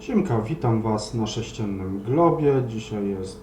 Siemka, witam Was na sześciennym globie. Dzisiaj jest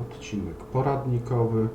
odcinek poradnikowy.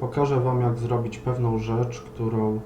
Pokażę Wam, jak zrobić pewną rzecz, którą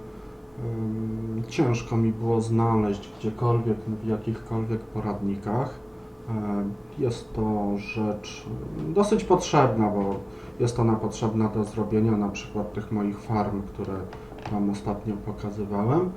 ciężko mi było znaleźć gdziekolwiek, w jakichkolwiek poradnikach. E, Jest to rzecz dosyć potrzebna, bo jest ona potrzebna do zrobienia na przykład tych moich farm, które Wam ostatnio pokazywałem,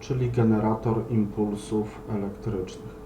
czyli generator impulsów elektrycznych.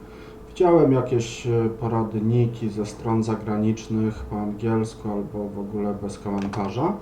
Widziałem jakieś e, poradniki ze stron zagranicznych po angielsku albo w ogóle bez komentarza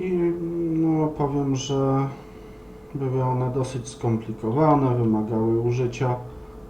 i no, powiem, że były one dosyć skomplikowane, wymagały użycia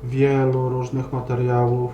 wielu różnych materiałów.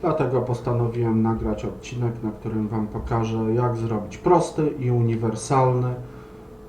Dlatego postanowiłem nagrać odcinek, na którym Wam pokażę, jak zrobić prosty i uniwersalny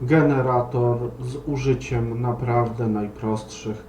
generator z użyciem naprawdę najprostszych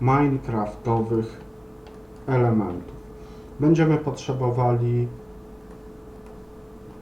minecraftowych elementów. Będziemy potrzebowali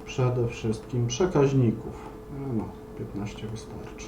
przede wszystkim przekaźników. E, No, 15 wystarczy.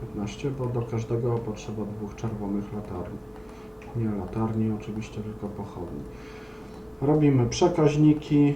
15, bo do każdego potrzeba dwóch czerwonych latarni. Nie latarni oczywiście, tylko pochodni. Robimy przekaźniki.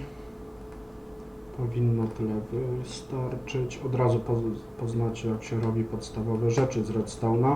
Powinno tyle wystarczyć. Od razu poz- poznacie, jak się robi podstawowe rzeczy z redstone'a.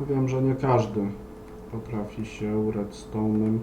Wiem, że nie każdy potrafi się redstone'em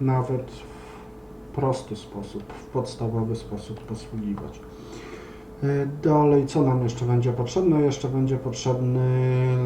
nawet w prosty sposób, w podstawowy sposób posługiwać. E, Dalej, co nam jeszcze będzie potrzebne? Jeszcze będzie potrzebny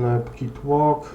lepki tłok.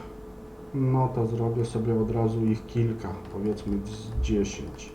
No to zrobię sobie od razu ich kilka, powiedzmy z 10.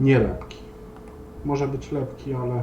Nie lepki. Może być lepki, ale,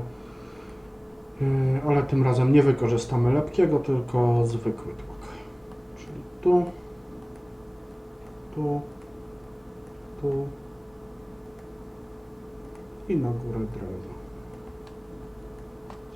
yy, ale tym razem nie wykorzystamy lepkiego, tylko zwykły tłok. Tu, tu, tu i na górę drewno.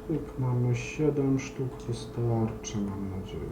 Zwyk mamy 7 sztuk, wystarczy mam nadzieję.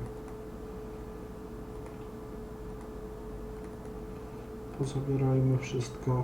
Pozabierajmy wszystko.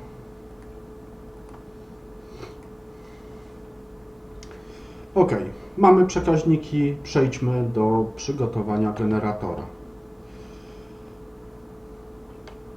Ok, mamy przekaźniki, przejdźmy do przygotowania generatora.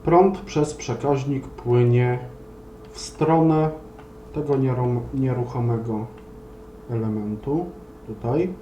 Prąd przez przekaźnik płynie w stronę tego nieruchomego elementu, tutaj.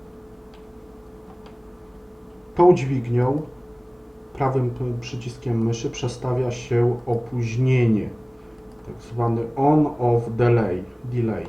Tą dźwignią, prawym przyciskiem myszy przestawia się opóźnienie, tak zwany on-off delay, delay.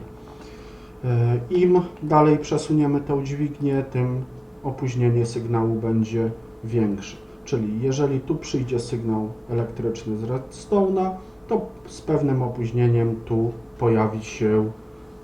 E, Im dalej przesuniemy tą dźwignię, tym opóźnienie sygnału będzie większe. Czyli jeżeli tu przyjdzie sygnał elektryczny z redstone'a, to z pewnym opóźnieniem tu pojawi się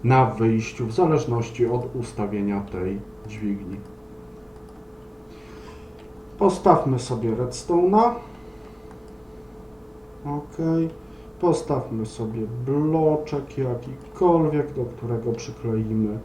na wyjściu, w zależności od ustawienia tej dźwigni. Postawmy sobie redstone'a. OK. Postawmy sobie bloczek jakikolwiek, do którego przykleimy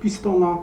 pistona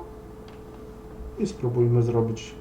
i spróbujmy zrobić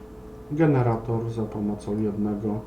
generator za pomocą jednego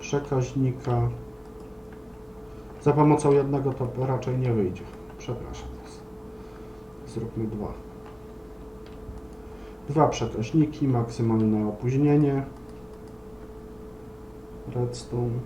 przekaźnika. Za pomocą jednego to raczej nie wyjdzie. Przepraszam Was. Zróbmy dwa. Dwa przekaźniki, maksymalne opóźnienie. Redstone.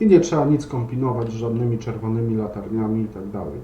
I nie trzeba nic kombinować z żadnymi czerwonymi latarniami i tak dalej.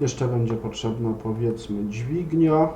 Jeszcze będzie potrzebna powiedzmy dźwignia,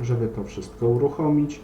żeby to wszystko uruchomić.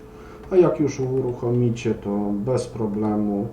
A jak już uruchomicie, to bez problemu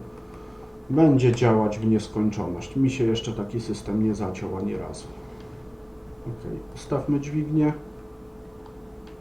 będzie działać w nieskończoność. Mi się jeszcze taki system nie zaciął ani razu. Ok, ustawmy dźwignię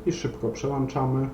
i szybko przełączamy.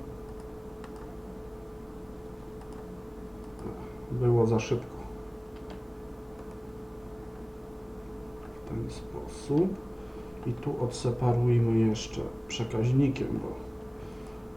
Było za szybko. W ten sposób. I tu odseparujmy jeszcze przekaźnikiem, bo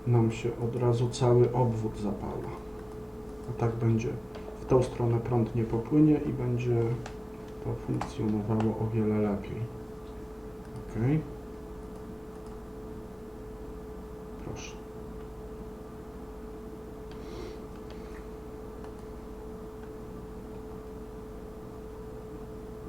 nam się od razu cały obwód zapala. A tak będzie w tą stronę prąd nie popłynie i będzie to funkcjonowało o wiele lepiej. Ok. Proszę.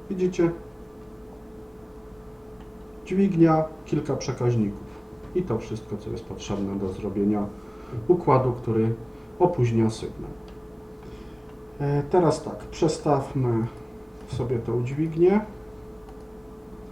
Widzicie? Dźwignia, kilka przekaźników. I to wszystko, co jest potrzebne do zrobienia układu, który opóźnia sygnał. E, Teraz tak, przestawmy sobie tą dźwignię.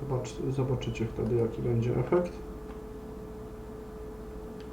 Zobacz, zobaczycie wtedy, jaki będzie efekt.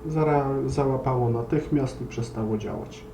Zara, załapało natychmiast i przestało działać.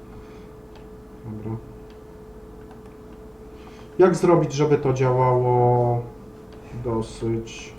Dobra. Jak zrobić, żeby to działało dosyć,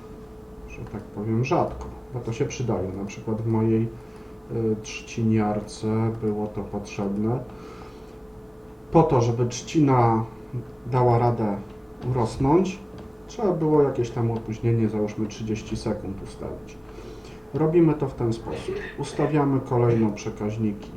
że tak powiem, rzadko? Bo to się przydaje. Na przykład w mojej y, trzciniarce było to potrzebne. Po to, żeby trzcina dała radę urosnąć, trzeba było jakieś tam opóźnienie, załóżmy 30 sekund ustawić. Robimy to w ten sposób. Ustawiamy kolejno przekaźniki.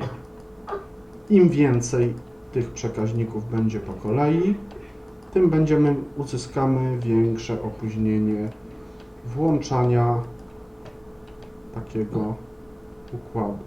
Im więcej tych przekaźników będzie po kolei, tym będziemy uzyskamy większe opóźnienie włączania takiego układu.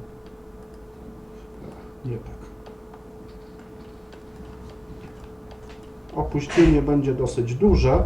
Nie tak. Opóźnienie będzie dosyć duże,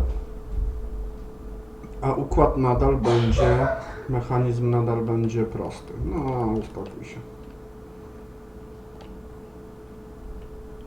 a układ nadal będzie, mechanizm nadal będzie prosty. No, uspokój się.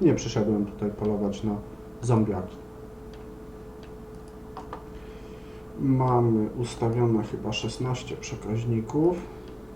Nie przyszedłem tutaj polować na zombiaki. Mamy ustawione chyba 16 przekaźników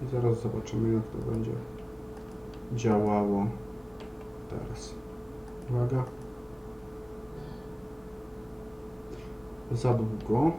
i zaraz zobaczymy jak to będzie działało teraz. Uwaga. Za długo.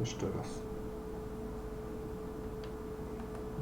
Jeszcze raz.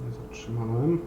Nie zatrzymałem.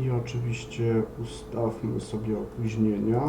I oczywiście ustawmy sobie opóźnienia.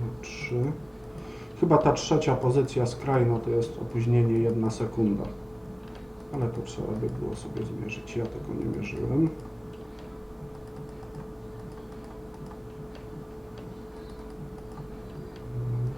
Na 3. Chyba ta trzecia pozycja skrajna to jest opóźnienie 1 sekunda. Ale to trzeba by było sobie zmierzyć. Ja tego nie mierzyłem.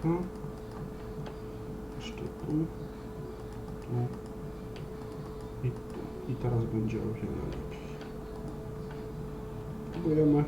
Dobra. I teraz będzie o wiele lepiej. Próbujemy.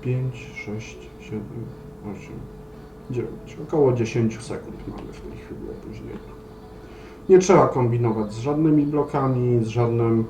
Pięć, sześć, siedem, osiem, dziewięć. Około 10 sekund mamy w tej chwili opóźnienia. Nie trzeba kombinować z żadnymi blokami, z żadnym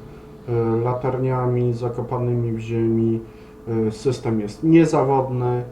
e, latarniami zakopanymi w ziemi. E, System jest niezawodny.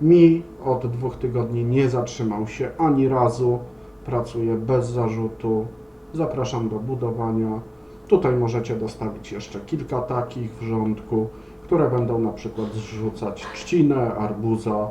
Mi od dwóch tygodni nie zatrzymał się ani razu. Pracuję bez zarzutu. Zapraszam do budowania. Tutaj możecie dostawić jeszcze kilka takich w rządku, które będą na przykład zrzucać trzcinę, arbuza,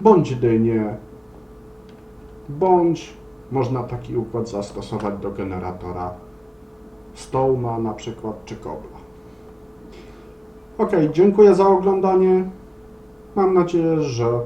bądź dynię, bądź można taki układ zastosować do generatora Stołma na przykład, czy kobla. Ok, dziękuję za oglądanie. Mam nadzieję, że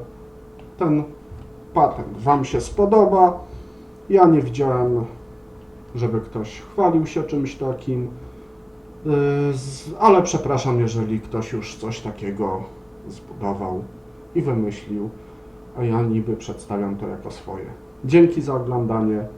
ten patent Wam się spodoba. Ja nie widziałem, żeby ktoś chwalił się czymś takim, Yy, ale przepraszam, jeżeli ktoś już coś takiego zbudował i wymyślił, a ja niby przedstawiam to jako swoje. Dzięki za oglądanie.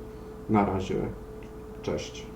Na razie. Cześć.